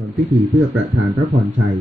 ทำพิธีเพื่อประทานพระพรชัย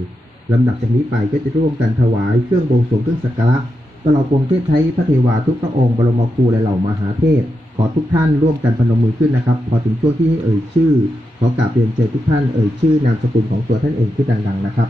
ลำดับจากนี้ไปก็จะร่วมกันถวายเครื่องบวงสรวงเครื่องสักการะตลอดปวงเทพไทยพระเทวาทุกพระองค์บรมครูและเหล่ามหาเทพขอทุกท่านร่วมกันพนมมือขึ้นนะครับ พอถึงช่วงที่ให้เอ่ยชื่อ ขอกราบเรียนเชิญทุกท่านเอ่ยชื่อนามสกุลของตัวท่านเองขึ้นดังๆนะครับ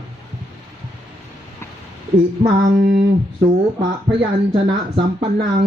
อิมัง สูปะพยัญชนะสัมปันนัง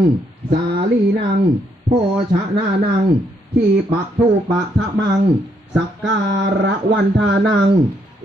สาลีนัง โพชะนานัง ทีปะทูปะทะมัง สักการะวันทานัง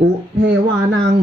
อุเทวานัง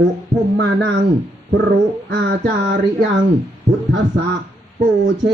อุพุมมานังครุอาจาริยัง พุทธสะปูเช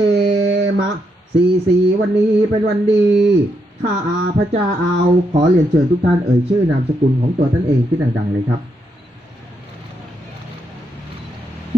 มะสีสีวันนี้เป็นวันดีข้าอาพระเจ้าเอาขอเรียนเชิญทุกท่านเอ่ยชื่อนามสกุลของตัวท่านเองขึ้นดังๆเลยครับ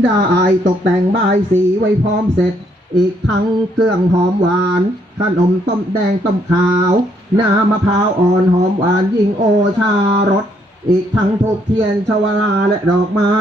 ได้ตกแต่งบายสีไว้พร้อมเสร็จ อีกทั้งเครื่องหอมหวานขนมต้มแดงต้มขาว น้ำมะพร้าวอ่อนหอมหวานยิ่งโอชารส อีกทั้งทูบเทียนชวลาและดอกไม้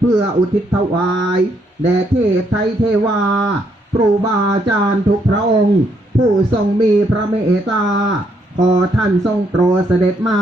เพื่ออุทิศถวายแด่เทพไทยเทวา ครูบาอาจารย์ทุกพระองค์ ผู้ทรงมีพระเมตตา ขอท่านทรงโปรดเสด็จมา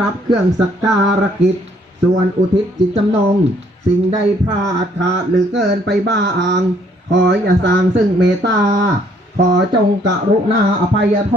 รับเครื่องสักการะกิจ ส่วนอุทิศจิตจำนง สิ่งใดพลาดขาดหรือเกินไปบ้าง ขออย่าสร้างซึ่งเมตตา ขอจงกรุณาอภัยโท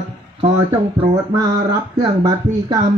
ษ ขอจงโปรดมารับเครื่องบัตรพีกรรม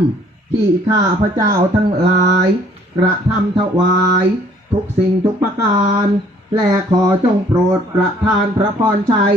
ที่ข้าพระเจ้าทั้งหลาย กระทำถวาย ทุกสิ่งทุกประการ และขอจงโปรดประทานพระพรชัย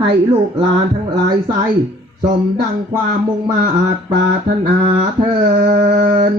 ให้ลูกหลานทั้งหลายไซสมดังความมุ่งมาอาจปรารถนาเทิน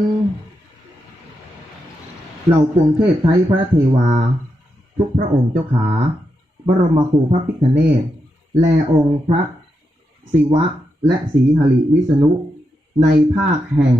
เหล่าปวงเทพไทยพระเทวา ทุกพระองค์เจ้าขา บรมครูพระพิฆเนศแลองค์พระศิวะและศรีหริวิษณุ ในภาคแห่ง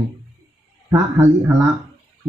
พระหริหละ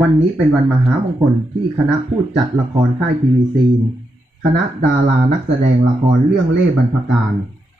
วันนี้เป็นวันมหามงคลที่คณะผู้จัดละครค่ายทีวีซีน คณะดารานักแสดงละครเรื่องเล่บรรพการ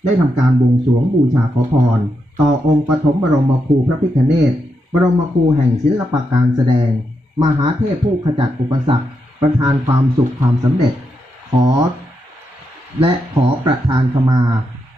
ได้ทำการบวงสรวงบูชาขอพร ต่อองค์ปฐมบรมครูพระพิฆเนศบรมครูแห่งศิลปการแสดง มหาเทพผู้ขจัดอุปสรรค ประทานความสุขความสำเร็จ ขอ และขอประทานขมา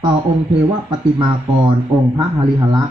ต่อองค์เทวปฏิมากรองค์พระหริหละ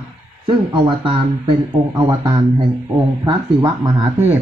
ซึ่งอวตารเป็นองค์อวตารแห่งองค์พระศิวะมหาเทพ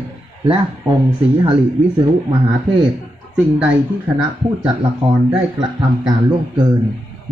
และองค์ศรีหริวิษณุมหาเทพ สิ่งใดที่คณะผู้จัดละครได้กระทำการล่วงเกิน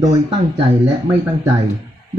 โดยตั้งใจและไม่ตั้งใจ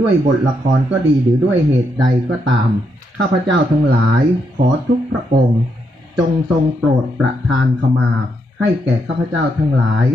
ด้วยบทละครก็ดีหรือด้วยเหตุใดก็ตาม ข้าพเจ้าทั้งหลายขอทุกพระองค์ จงทรงโปรดประทานขมา ให้แก่ข้าพเจ้าทั้งหลาย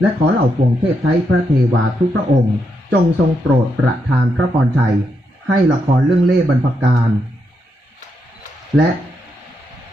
และขอเหล่าปวงเทพไทยพระเทวาทุกพระองค์ จงทรงโปรดประทานพระพรชัย ให้ละครเรื่องเล่บรรพการ และ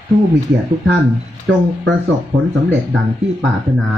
ผู้มีเกียรติทุกท่าน จงประสบผลสำเร็จดังที่ปรารถนา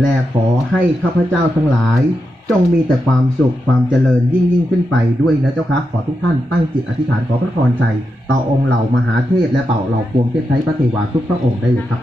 และขอให้ข้าพเจ้าทั้งหลาย จงมีแต่ความสุขความเจริญยิ่งยิ่งขึ้นไปด้วยนะเจ้าค่ะขอทุกท่านตั้งจิตอธิษฐานขอพระพรใจต่อองค์เหล่ามหาเทพและเป่าเหล่าพวงเทพไทยพระเทวาทุกพระองค์ได้เลยครับ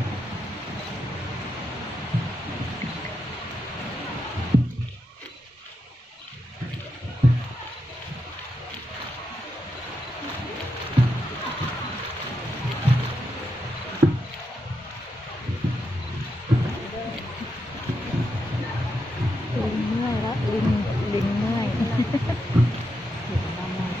ล้วลิงลิงเมื่อยแล้วจะนั่งตั้งนานมามามาอีก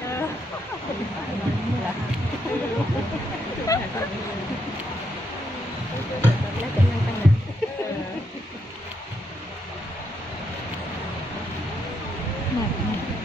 เอ้าไม่ไหวทำไมนั่งไม่ไหวแล้วค่ะเจ็บแล้วเขาเหนื่อยกินมากเลย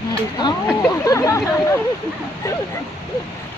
เมื่อย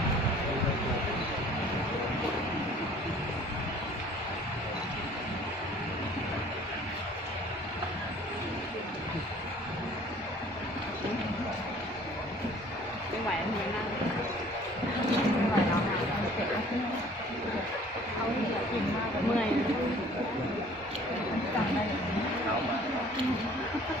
จำได้เลยเดี๋ยวเจนน้องเดี๋ยว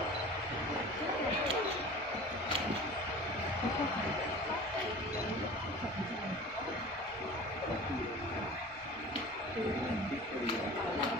เจนน้อ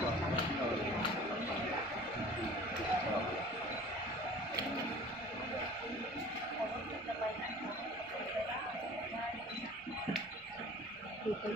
น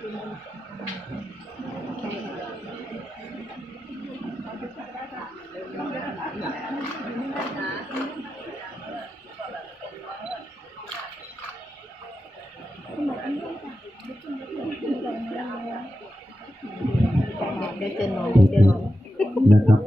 ะครับ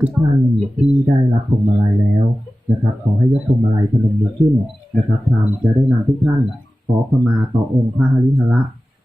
ทุกท่านที่ได้รับพวงมาลัยแล้วนะครับ ขอให้ยกพวงมาลัยพนมมือขึ้นนะครับพรามจะได้นำทุกท่านขอขมาต่อองค์พระหริหระ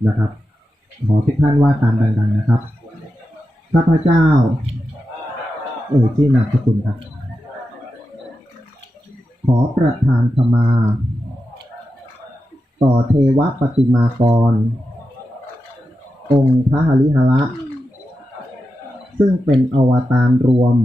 นะครับ ขอทุกท่านว่าตามดังๆนะครับข้าพเจ้า เอ่ยชื่อนามสกุลครับ ขอประทานขมา ต่อเทวปฏิมากร องค์พระหริหระซึ่งเป็นอวตารรวม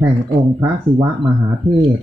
แห่งองค์พระศิวะมหาเทพ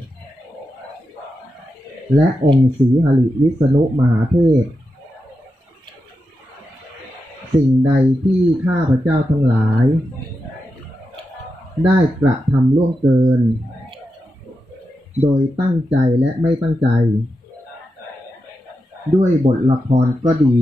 และองค์ศรีหริวิษณุมหาเทพ สิ่งใดที่ข้าพเจ้าทั้งหลาย ได้กระทำล่วงเกิน โดยตั้งใจและไม่ตั้งใจ ด้วยบทละครก็ดี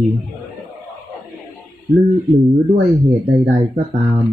หรือหรือด้วยเหตุใด ๆก็ตาม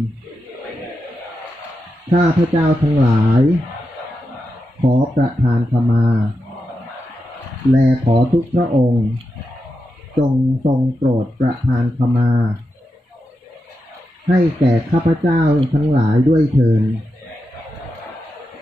ข้าพระเจ้าทั้งหลาย ขอประทานขมา และขอทุกพระองค์ จงทรงโปรดประทานขมา ให้แก่ข้าพเจ้าทั้งหลายด้วยเทิน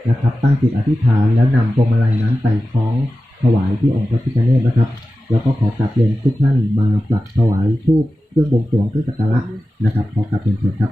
นะครับ ตั้งจิตอธิษฐานแล้วนำพวงมาลัยนั้นไปคล้องถวายที่องค์พระพิฆเนศนะครับ แล้วก็ขอกลับเรียนทุกท่านมาปลักถวายทูปเครื่องบวงสรวงเครื่องสักการะนะครับ ขอกลับเรียนเชิญครับ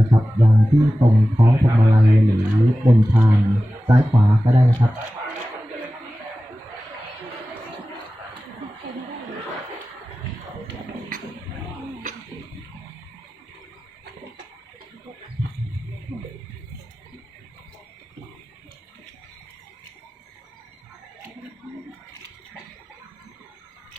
นะครับวางที่ตรงท้องพวงมาลัยหรือบนทางซ้ายขวาก็ได้นะครับ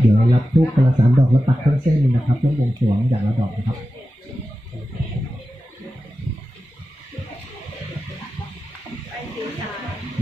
เดี๋ยวรับทุกคนละสามดอกแล้วปักเครื่องเส้นนะครับเครื่องวงสวงอย่างละดอกนะครับ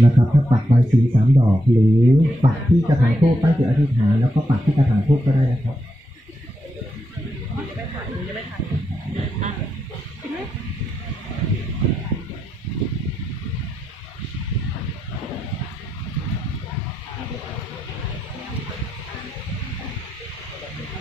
นะครับ ถ้าปักใบสีสามดอก หรือปักที่กระถางทูบตั้งจิตอธิษฐานแล้วก็ปักที่กระถางทูบก็ได้นะครับ น